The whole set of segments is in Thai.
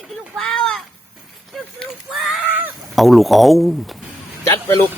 จะกินลูกเปล่าอะอยากกินลูกเปล่าเอาลูกเอาจัดไปลูก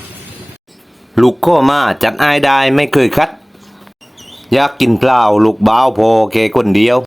ลูกก็มาจัดอายได้ไม่เคยคัด อยากกินเปล่าลูกบ้าวพอแค่คนเดียว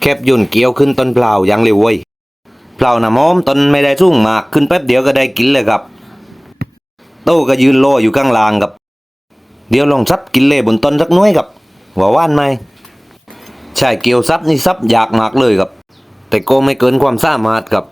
แคบยุ่นเกี่ยวขึ้นต้นเปล่ายังเร็วเว้ยเปล่านะมอมต้นไม่ได้สูงมากขึ้นแป๊บเดียวก็ได้กินเลยครับ โต้ก็ยืนรออยู่ข้างล่างครับ เดี๋ยวลองซับกินเลยบนต้นสักหน้อยครับว่าว่านไหมใช่เกี่ยวซับนี่ซับยากมากเลยครับ แต่ก็ไม่เกินความสามารถครับ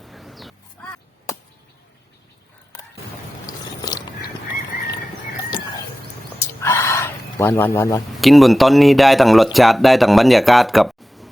หวานหวานหวานหวานกินบนต้นนี้ได้ทั้งรสชาติได้ทั้งบรรยากาศกับ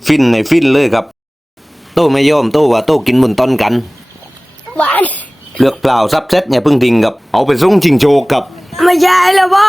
ฟินในฟินเลยครับ โต้ไม่ยอมโต้ว่าโต้กินบนต้นกัน หวาน เลือกเปล่าซับเซ็ตอย่าเพิ่งทิ้งกับ เอาไปส่งชิงโชคกับ ไม่ใช่แล้วว่า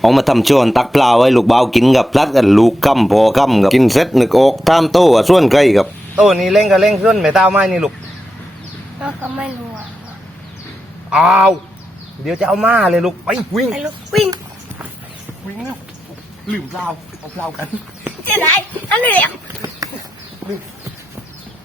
เอามาทำชวนตักเปล่าไว้ลูกเบาวกินกับพลัดกันลูกคำพอคำกับกินเซ็ตนึกออกตามโต้ว่าส่วนใกล้กับโต้นี่เล่งก็เล่งขึ้นไม่เต้าไม้นี่ลูกเราก็ไม่รู้อะอ้าวเดี๋ยวจะเอามาเลยลูกไปวิ่งไอ้ลูกวิ่งวิ่งเร็วลืมเปล่าเอาเปล่ากันจะไหนอันนี้แหละ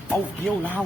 เอาเกี่ยวเล่า